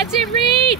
That's it, Reed!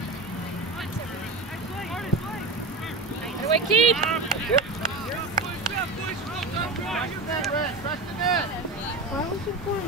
Away, keep! Red. Back. Put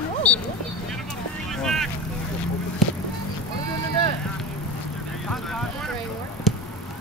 it.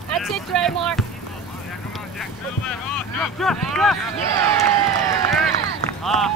That's it, Draymore.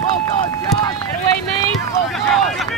Well done, Josh. Get away, Maine. Well done.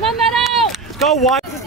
Come on, Meadow! Let's go, White. Here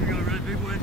we go, Red. Big win.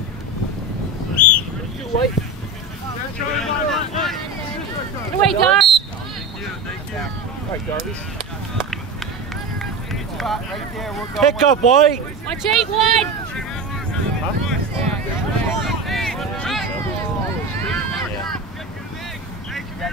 Get away, Dart! Thank you. Thank you. All right, Darby. Right there. We're going. Pick up, White. Watch eight wide!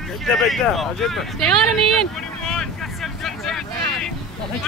Get that back down. I'll get that. Stay on him, Ian! Get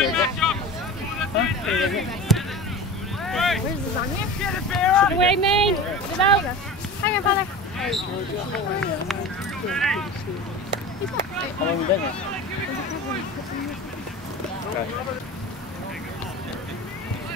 away, Maine! Get it out! Hi, grandfather. How long you been here?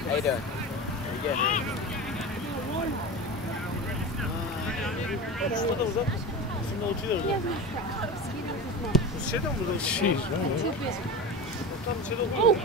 How you doing? Very good. Jeez, Oh!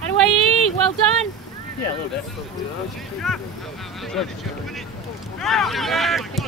Get away, E! Well done! Yeah, a little bit. Pick up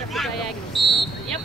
the diagonal. Yep.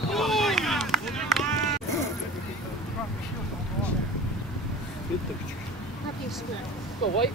Happy square. Go white.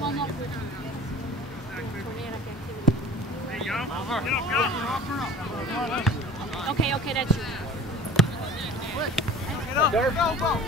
Well, not for tornadic activity. There you go. Get up, get up. Okay, okay, that's you. Up. Go, go.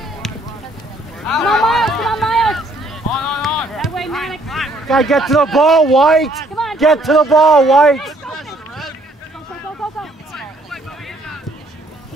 Come on, Miles! Come on, Miles! On, on, on. That way, Manic. Gotta get to the ball, White. Come on. Get to the ball, White. Good pressure, Red. Go, go, go, go, go.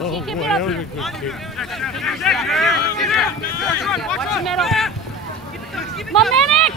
Oh, Keep boy, it that up. was a good kick. Watch the middle. Come on, Manic!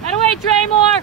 That away, Draymore!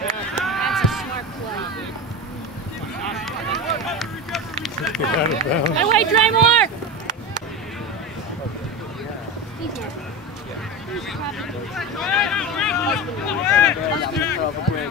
That's a smart play. Out of bounds. That away, Draymore! He's not. He's probably-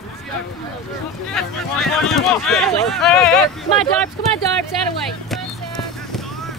Come on, Darps. Come on, Darps. That away.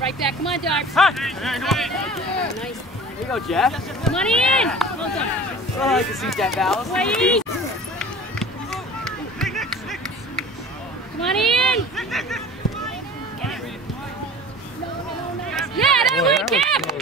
Right back. Come on, Darps. Nice. There you go, Jeff. Come on in. Well done. Oh, I like to see Jeff Alice. Away, East. Come on in. Yeah, that way, Cap. Woo!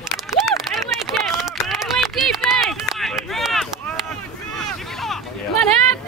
That way, Cap. That way, defense. Eh? Come on, Hap.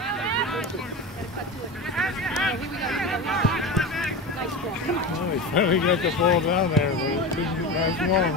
Nice ball. Come on. He finally got the ball down there, but it didn't get nice long.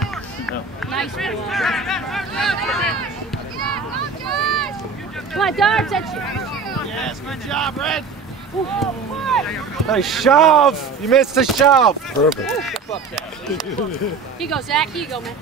Nice ball. Come on, Darbs. That's you. Yes, good job, Red. Nice shove! You missed the shove! Perfect. Here you go, Zach. Here you go, man.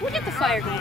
Look at the fire going.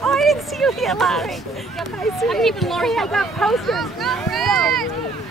Oh, I didn't see you here, Larry. I see I'm keeping Lori Hey, I got posters.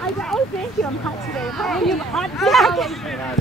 I got, oh, thank you. I'm hot today. How are you? Hot Yeah.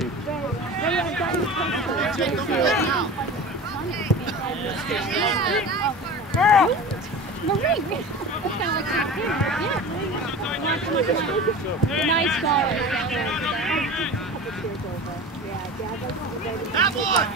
Hey, I got you posters. Marie. Nice going. Yeah, Dad doesn't relate to That one!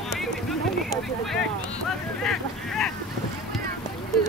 Very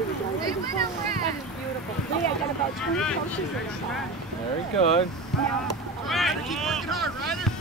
good. Keep working hard, Ryder.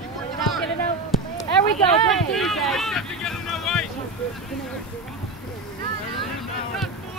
Keep working hard. Get it out. There we go. Good D, guys.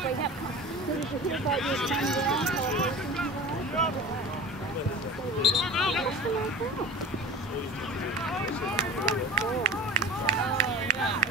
Wait, have, Did you hear about your son down?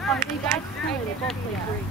oh, you guys play. They both play great.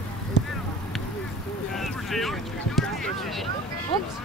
Oops.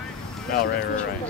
Oh, right, right, right.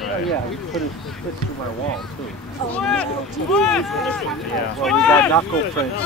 Oh, yeah, we put it fits through my wall, too. Yeah. Well, we got knuckle prints. We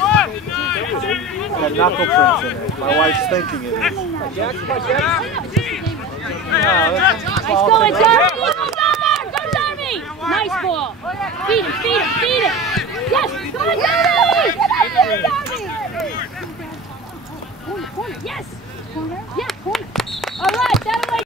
got knuckle prints in it. My wife's thinking it is. Nice going, Darby. Go, Darby. Go, Darby. Nice ball. Feed him, feed him, feed him. Yes, go on, Darby. Good idea, Darby. Corner, yes. Corner? Yeah, corner. All right, that way.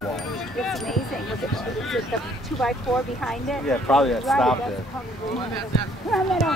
It's amazing. Was it, was it the two by four behind it? Yeah, probably that Right, stopped that's it. Come on. Come on.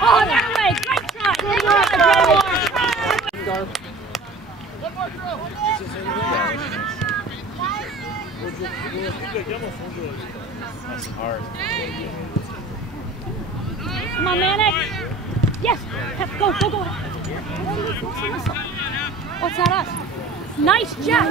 Oh, that way. Great shot. Great shot, Great shot. That's hard. Come on, Manic. Yes. Go, go, go. Oh, it's not us. Nice Jeff.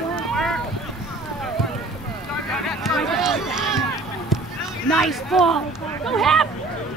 Nice ball. Go, Hep.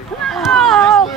Come on. Oh!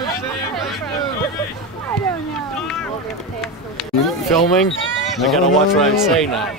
I don't know. Filming? I gotta watch what I oh. say now.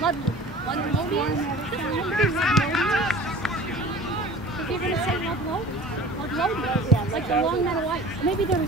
Lud- Ludlovians? If you're gonna say Ludlow, Like the long metal white. Maybe Keep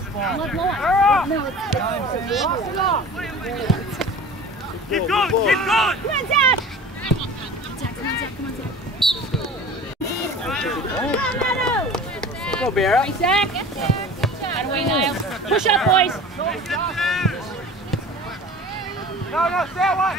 going, keep going! Come on, Zach! Zach, come on, Zach, come on, Zach. Go, Bear. Hey, Zach. Out of way, Niles. Push up, boys. No, no, stay away!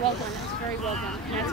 Well done. That's very well done. That's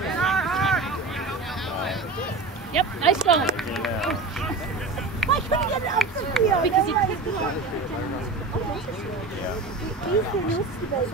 good. Yep, nice going. I couldn't get it up the field. Because he That's picked right. These are used to those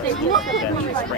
They look I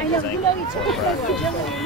know, you know, you took the stability.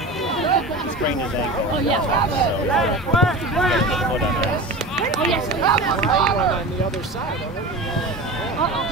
He sprained his ankle. Oh, yeah. Put on this. Oh, yes. Oh, on the other side. Uh-oh.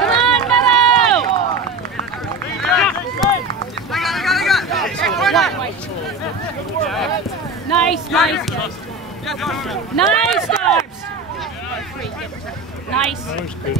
Come on, Meadow! I got it, I got it, I got it. Hey, corner. Nice, nice. Nice, Darbs. Nice. That was good.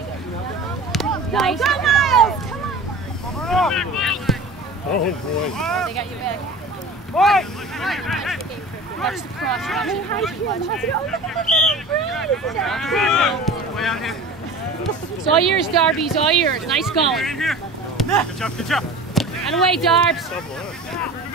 Nice. Go, Miles! Oh, boy. They got you back. That's the cross. Hey, hi, Kim. How's it going? Look at the little breeze. It's all yours, Darby. It's all yours. Nice going. In here. Good job, good job. Out of the way, Darbs.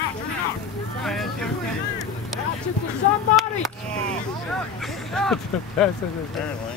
Apparently.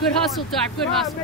Good hustle, Darb. Good hustle.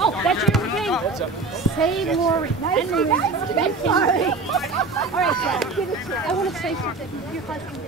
Oh, that's your thing. Save Lori. Nice, And Marie. nice, And nice. All right, Jack, it to her. I want to say something. Your husband.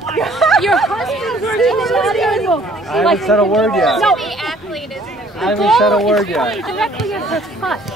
Your husband's not able. I haven't said a word yet. No, The athlete is moving. I haven't said a word is coming yet. directly at her touch.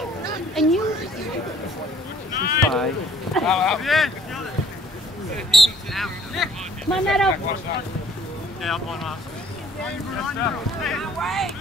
And you, She's fine. come on, Meadow. Yeah, I'm going off.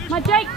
Come on, Jake.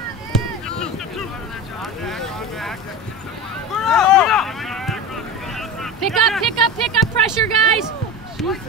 Pick up, pick up, pick up pressure, guys.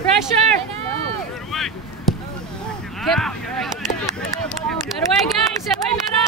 Pressure. Kip. That away, guys. That way, Meadow.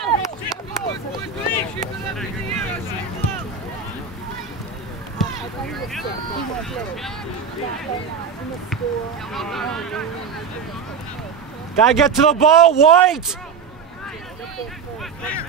Gotta get to the ball, White!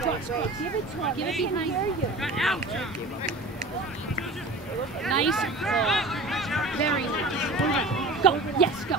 Give it to him. Give it behind. hear you. Nice. Ball. Very nice. Go. Yes, go.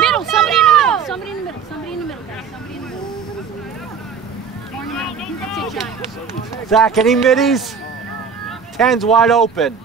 Middle. Somebody in the middle. Somebody in the middle. Somebody in the middle, guys. Somebody in the middle. More in the middle. That's it, John. Zach, any middies? Ten's wide open.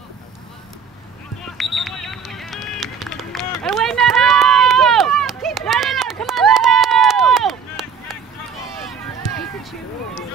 Right away, Meadow! Right in there. Come on, Meadow!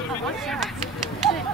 Oh, what's that? That's it.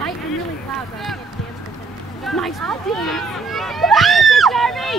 I, I'm really loud, but I can't dance with him. Nice. I'll dance. That's it, Darby!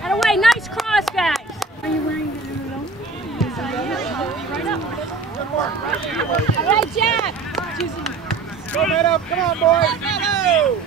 Right away. Nice cross, guys. Are you wearing the middle? Yes, I am. Right up. All right, Jack. Go, Meadow. Come on, boys. Meadow.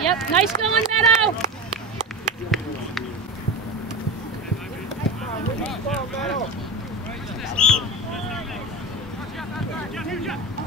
Yep, nice going, Meadow.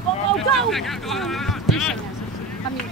Oh, oh, go! Lisa has it. I mean,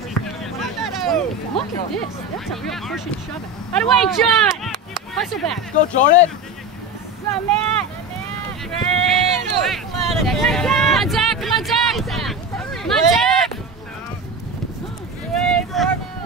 look at this. That's a real push and shove it. Out of the way, John! Hustle back. Go, Jordan. Go, Matt. Come on, Zach. Come on, Zach. Come on, Zach.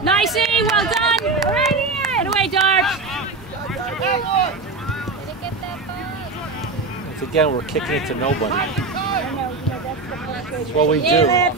Nicey, well done. Right away, Darts. Once again, we're kicking it to nobody. That's what we do. Hey,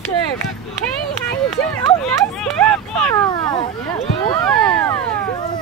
how you doing? Oh, nice haircut. Yeah.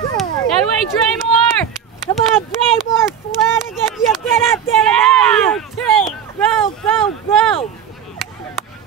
Good. That way, Draymore. Come on, Draymore Flanagan, you get up there now, you team. Go, go, go.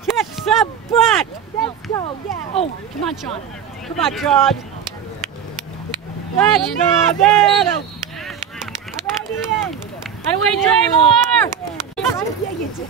Kick some butt. Let's go, yeah. Oh, come on, John. Come on, John. Let's go, Meadow. Alrighty in. That way, Draymore. Yeah, you did.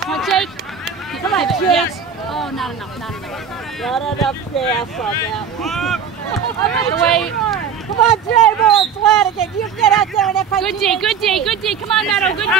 Come on, Jake. Come on, Jake. Yes. Oh, not enough, not enough. Not enough gas on that one. Way. Come on, Draymore Flanagan, you get out there and if I Good D, good D, good D. Come on, Meadow, good D.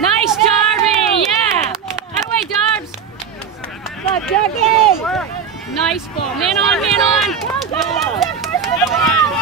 Nice, Darby. Yeah. That way, Darbs. Come on, Dougie. Nice ball. Man on, man on. Go,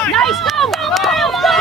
Nice. Go, go, go, go.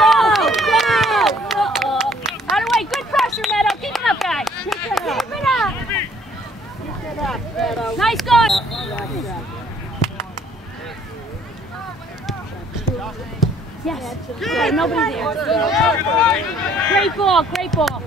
go, go. Out of way. Good pressure, Meadow. Keep it up, guys. Keep it up. Keep it up. Keep it up, Meadow. Nice going. Yes. Okay, nobody there. Great ball, great ball.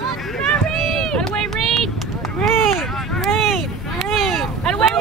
Out of Reed. Reed, Reed, Reed. Out of Will.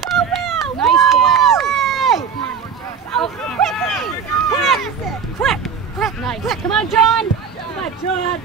Go, Will. Nice ball. Oh, quickly. Quick. Quick, quick. Nice. Come on, John. Come on, John.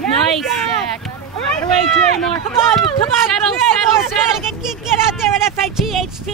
Nice, Zach. Out of the way, Draymore. Come on, come on, Settle, Draymore, settle, settle. Flanagan, Get, get out there at FIGHT.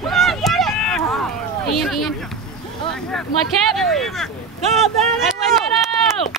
Come on, get it. Ian, Ian. Oh, come on, Kev. Go, Out of the Meadow. way, Meadow.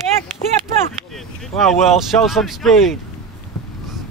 Get Kipper. Well, Will, show some speed.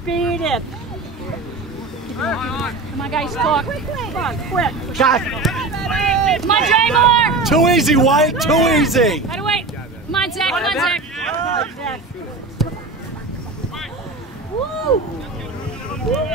Speed it. Come on, guys, talk. Come on, quick. God, Come on, Draymore. too easy, White, too easy. Out of the way. Come on, Zach. Come on, Zach. Jack. Woo.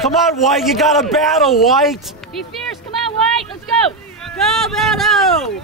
Come on, White, you got to battle, White. Be fierce. Come on, White. Let's go. Go, Meadow.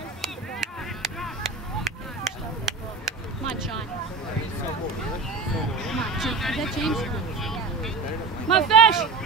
Come on, Sean. Come on, James. Is that James? Come on, Fish.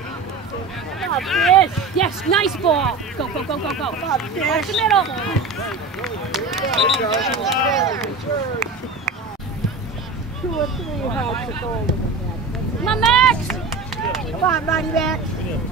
Come on, Yes, nice ball. Go, go, go, go, go. Come on, Watch the middle. Two or three hearts of gold in the net. Come on, Max. Come on, Mighty Max.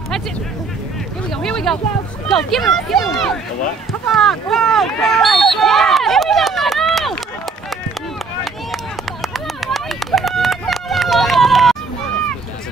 That's it. Here we go, here we go. Go, give it, give it. The what? Come on, go, go, go. Yeah, here we go, Mano!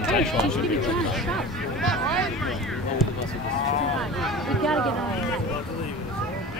Hey, she's giving John a shot. We gotta get on.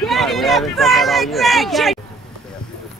Get we haven't done that all year.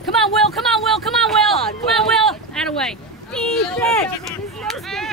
Come on, Will, come on, Will, come on, Will. Come on, Will. Out away. Defense.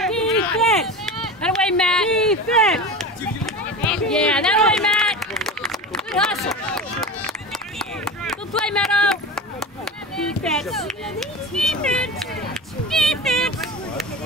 Defense. Out away, Matt. Defense. Yeah, that way, Matt. Good hustle. Good play, Meadow. Defense. Defense. Defense.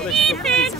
Defense.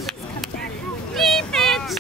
Defense.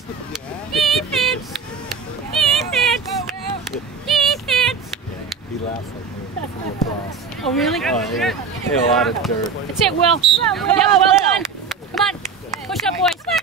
Defense. Defense. Defense. He laughs like me from the. Oh, really? Oh, yeah. He had a lot of dirt. That's it, Will. Yep, well done. Come on. Push up, boys. Come on,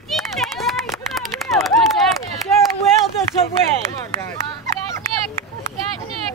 Zach. Sarah will this away. Got Nick. Got Nick.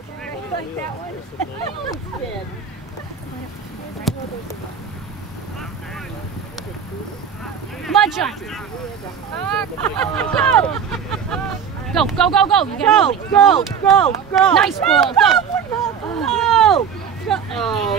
Like that one? Come on, John. Go, go, go, go. You Go, got go, go, go. Nice ball. Go. Go. Go. Oh.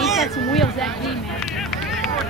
He's got some wheels, that D, man.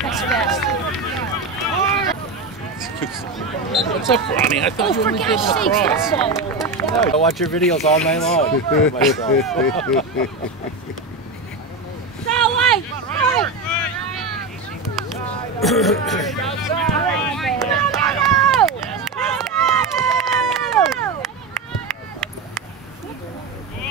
That's fast. What's up, Ronnie? I Oh, thought you oh, for only did gosh sakes, lacrosse. that's all. I watch your videos all night long. Myself. Go, White. White.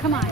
Come on.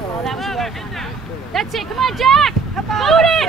Oh, that was well done. That's it. Come on, Jack. Boot it.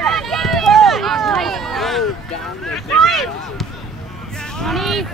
Nice. Honey.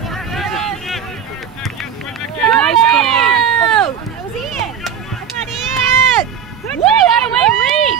Nice ball. That was Ian. Come on, Ian. Good Woo, that away, Reed.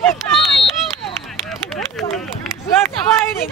Good fighting.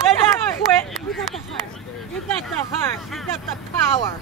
We're not quitting. You got the heart. You got the heart. You got the power.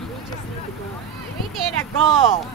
We just need a goal. We need a goal.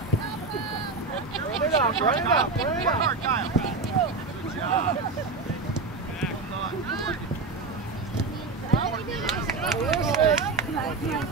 Run it up, run it up, run it up. Kyle. Good job.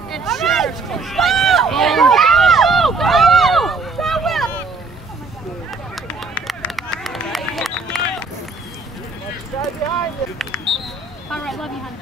And All right. Go! Go! Go! Go, Will! Oh, my God. behind you. All right, love you, honey.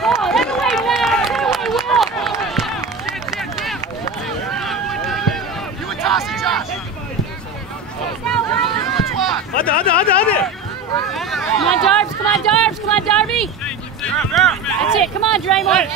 oh, take away now! Hadi hadi hadi hadi. Come on, Darbs. Come on, Darbs. Come on, Darby. That's it. Come on, Draymond.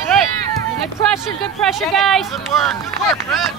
Good pressure. Good pressure, guys. Good work. Good work, Fred.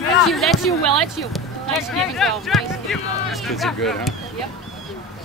That's you. That's you, Will. That's you. Nice give and go. Nice give and go. These kids are good, huh? Yep.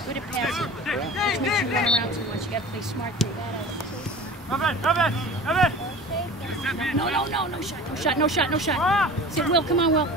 Good at passing. Just makes you run around too much. You got to play smart. Play that out. No, no, no, no shot, no shot, no shot, no shot. Sit, Will, come on, Will.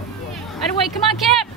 Out of way, come on, Cap.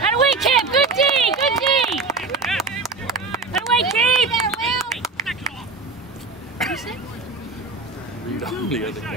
Head away, Kip. Good D. Good D. Head away, Keith. Read on the other guy.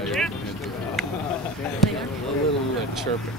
A little uh, chirping.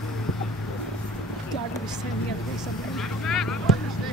Dog was standing the other way somewhere.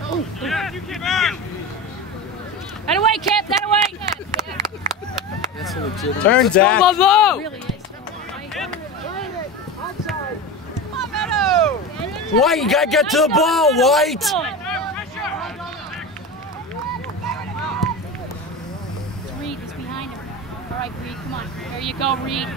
Oh, oh. That away, Kip. Head away. That's a legitimate. Turn, Zach. Go, go, White, you gotta get to the ball, White. Reed is behind him. All right, Reed, come on. There you go, Reed.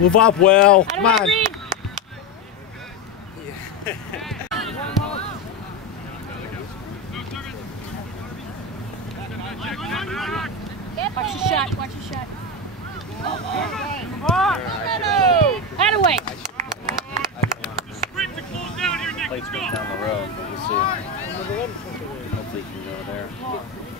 Move up, Will. Out of Come on. Reed. Watch your shot. Watch your shot. Out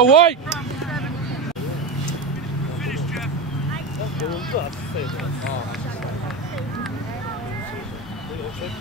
go White.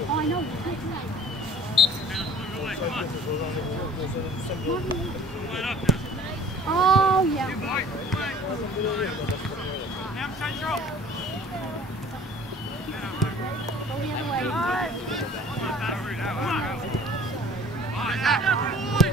Oh, I know. Oh, yeah. Go the other way.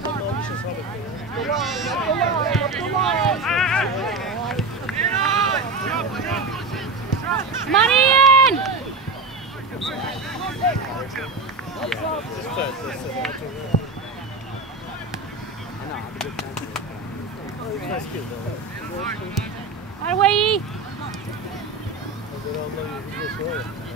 Money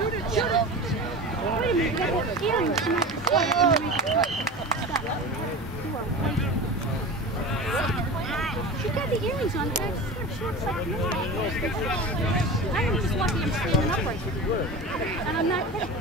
in! Right away, E. Wait a got the earrings, it? On. Like short. I am just lucky I'm standing upright. And I'm not kidding.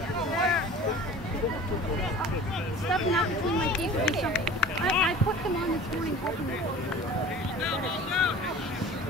Stuff not between my teeth would something. I, I put them on this morning hoping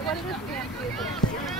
What is this?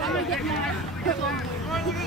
I'm gonna get mad.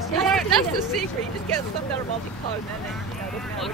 That's, that's the secret. You just get stuff that are multicolored and then, you know, doesn't.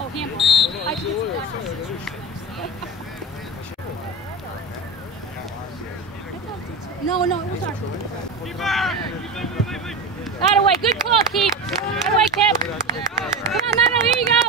Oh, handball. I just, no, no, it was our. Out of way. Good call, Keith. Out of way, Kev. Come on, Nano, here you go.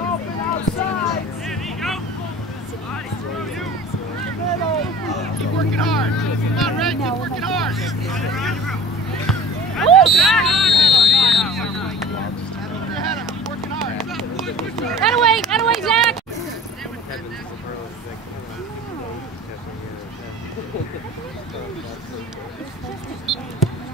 Open outside! Keep working hard. Come on, Red. Keep working hard. Keep working hard. Out of way. Out of way, Zach.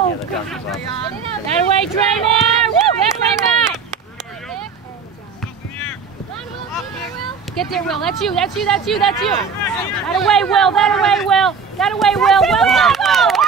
Oh. Yeah! Get there, Will. That's you. That's you. That's you. That's you. That away, Will. That away, Will. That away, Will. Will. Will.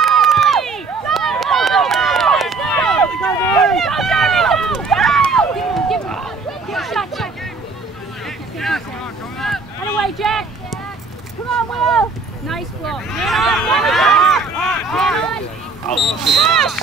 Give him, give him. Give him a shot, shot. That away, Jack. Come on, Will. Nice on. Push!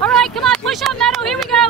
All right, come on, push up, Meadow. Here we go.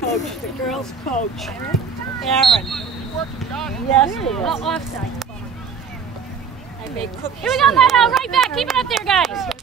Coach, the girls' coach. Aaron. Yes, it Oh, offside. I made cookies. Here we go, Meadow. Right back. Keep it up there, guys.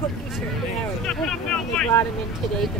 Cookies for Aaron. We brought him in today to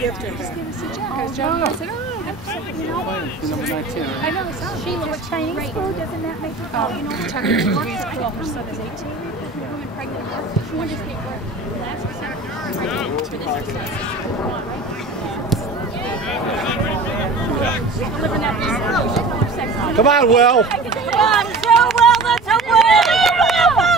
give to her. Because Joe I said, oh, that's, you know. Number 19, right? I know, it's Sheila with Chinese food, doesn't that make her, oh, you know, Chinese food? Well, her son is 18. Woman pregnant, she wanted to take work. Last December, for this December. Delivering that piece out. She's how much sex is. Come on, Will. Come on, so well, let's go, Will!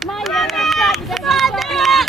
Come on, you got that shot. You gotta get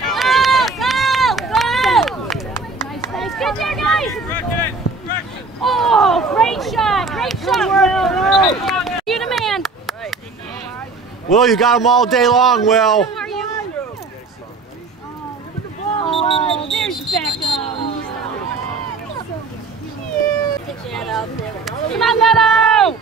Nice, nice. Get there, guys. Oh, great shot. Great shot, Will. You the man. Will, you got them all day long, Will. Who are you? Oh, there's Beckham. Come on, Meadow.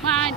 Come on.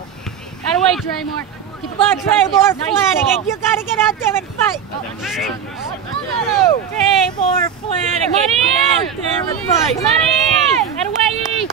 Out of way, Draymore. Keep Come on, Trey Moore Nice Flanagan, ball. you gotta get out there and fight. Oh. Trey Moore Flanagan, Come on get in. out there and fight. Come on in. Out of way, E.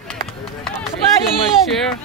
Come on Steal my in. chair?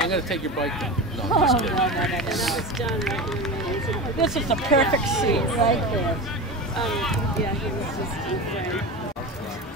I'm going to take your bike then. No, I'm just oh. kidding. This is a perfect seat right there. Um, yeah, he was just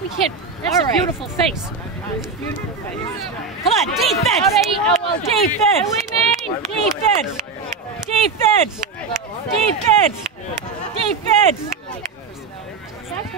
We can't. That's a beautiful face. Come on, defense! Alright, oh, well done. Defense! Away, man. Defense! Defense! Defense! Defense!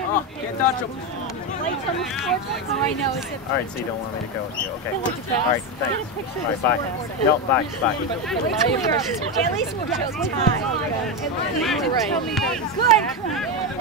Oh, can't touch him. Oh, I know. All right, so you don't want me to go with you. Okay. Let you pass. All right, thanks. All right, bye. No, bye, bye. At least we'll show time.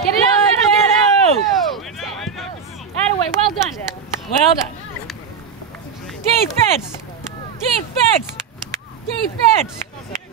Get it out, Meadow, get it out! Attaway, well done. Well done. Defense! Defense! Defense!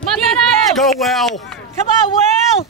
Meadow! Go well. Come on, Will!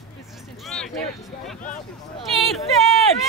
Defense!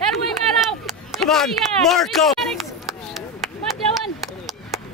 Attaway, Meadow! Come on, Marco. Come on, Dylan.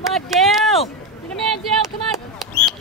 Come on, Dale! To the man, Dale, come on.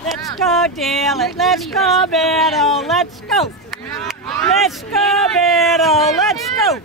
Let's go, Dale. Let's go, Meadow. Let's go. Let's go, Meadow. Let's go.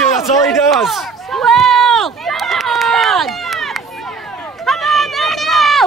You. That's all he does. Will! Come on! Come on, Meadow!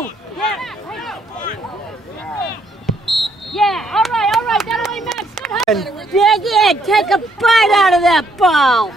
Yeah, all right, all right. That way, Max. Good. Dig in. Take a bite out of that ball.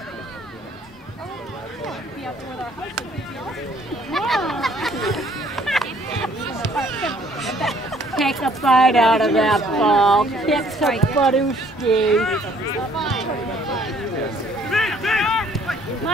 Take a bite out of that ball. Kick some Badooski.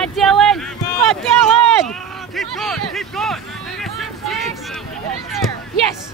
Come on, Dylan. Come on, Dylan! Keep going, keep going. Yes.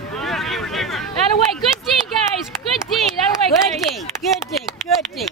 That away. Good D, guys. Good D. That away, Good guys. D, good D, good D.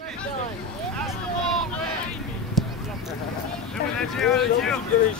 That's you, that's you.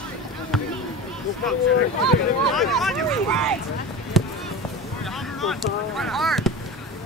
Going hard.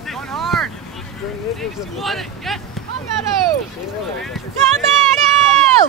Going hard. Come Meadow! No. That away, Jack. Woo! That way, Jack. Good Meadow. Good D. Woo! Next up. Mark up! Watch six coming from the deep end. Come I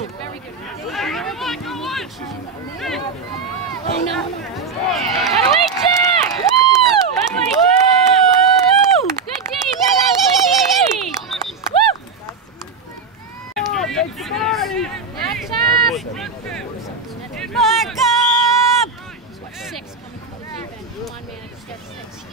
just got six.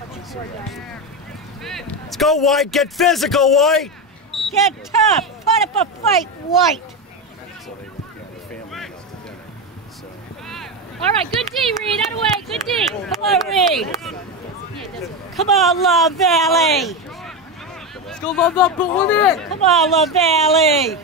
Watch your four down. Let's White. Get physical, White. Get tough. Put up a fight, White. All right, good D, Reed. Out of the way. Good D. Come on, Reed. Yeah, it doesn't. Come on, Love Valley. Let's go, love Valley. put one in. Come on, Love Valley.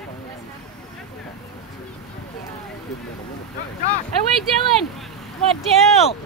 Out of way, Dylan. Come on, Dill.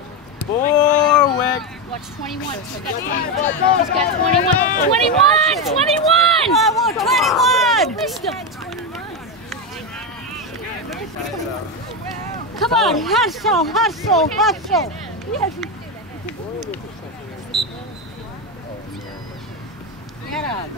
Warwick. Watch 21. He's got 21. He's got 21. 21! 21! Come on, 21. Missed him. 21. Come on, hustle, hustle, hustle. Get.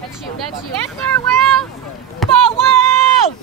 That's you. That's you. Get there, Will. On, Will.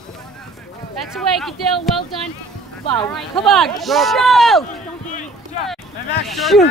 That's away, Cadell. Well done. Come on, come on, shoot. Hey, Max, turn,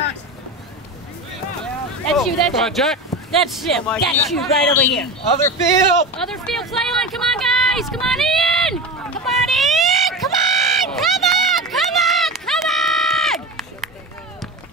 That's you. That's Come on, you. Jack. That's it. Oh that's you right over here. Other field. Other field play on. Come on, guys. Come on in. Come on in. Come on. Come on. Come on. Come on.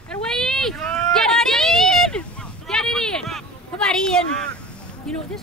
That away, E. Get it. Get in. Get it in. Come on, Ian. You know what this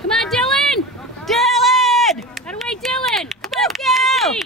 Come on, Dylan. Dylan. That away, Dylan. Let's go. Hey.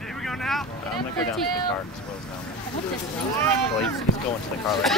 Here we go now. I'm gonna go down to the car. It's closed now. I hope this is Well, he's, he's going to the car right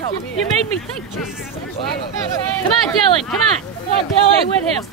now. You made me think. Jesus. Come on, Dylan. Come on. Come on, Dylan. Stay with him.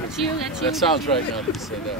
That's you. That's you. That sounds right now that you say that.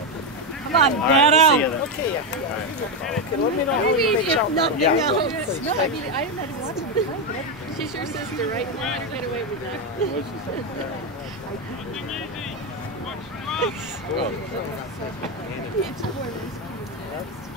Come on, All right, see you Beto. then. She's your sister, right? Get away with that.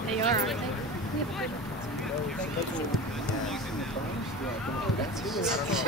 They are, aren't they?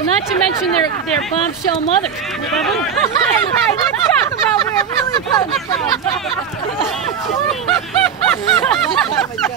Not to mention their their bombshell mother. Right, right. Let's talk about where it really comes from.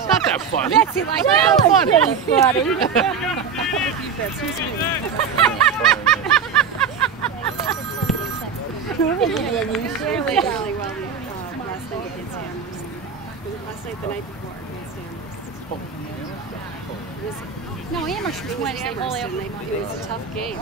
Not that funny. Betsy like that was pretty funny. Last night the night before against Amherst? No, Amherst Amherst, and they- It was a tough game.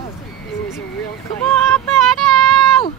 It was a real fight. Come on, Beto!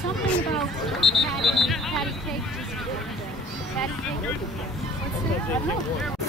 Something about patty, patty cake. Patty cake. What's that? I don't know.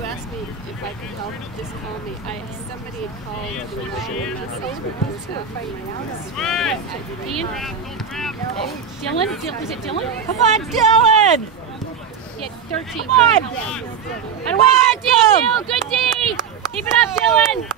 You asked me if I could help, just call me. I, somebody had called and left me a message, but I was. Ian? Dylan? Was it Dylan? Come on, Dylan! Yeah, 13. Come on! Out of way, good D, Dill, good D! Keep it up, Dylan!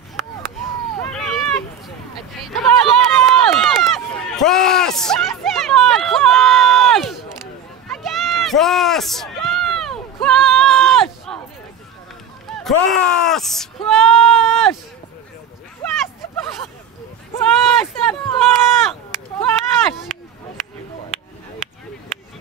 Come on, Beto! Cross! Come on, cross! Cross! Cross! Cross! Cross! Cross the ball! Cross the ball! Cross!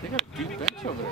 They got a deep bench over there.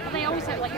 Well, they always have like.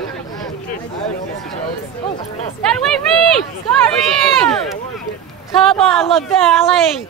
Oh, that way, Reed! Go, Reed! Come on, LaValle!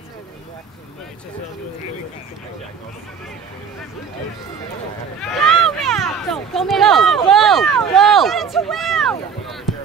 Go, Go, go. Go, go, go! Get it to Will!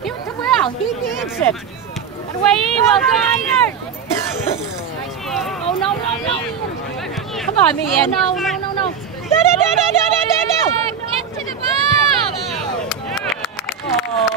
Give it to Will, he needs it. That way, E, well done! Oh, no, no, no! Come on, oh, man. No, no, no, no. No, no, no, no, no, no, no, no! Get to the ball! Oh.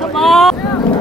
Come on!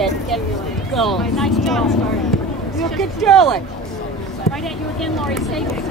Get, get, go. Nice ball. You can do it. Right at you again, Lori. Save it.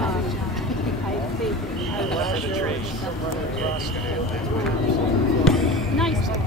Nice. Come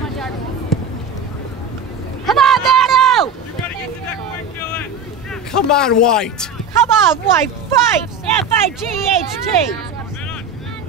on, Darby. Come on, Beto! Come on, White! Come on, White, fight! F-I-G-H-T!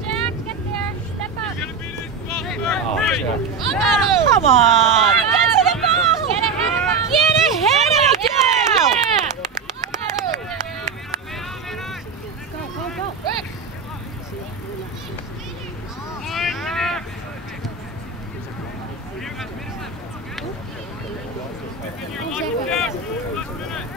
Jack, get there. Step up. Oh, Come on!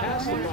Oh, same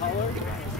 Beto!